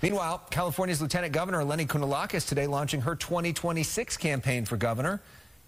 Meanwhile, California's Lieutenant Governor Eleni Kounalakis today launching her 2026 campaign for governor.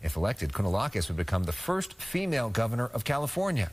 If elected, Kunalakis would become the first female governor of California.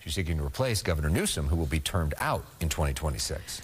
She's seeking to replace Governor Newsom, who will be termed out in 2026.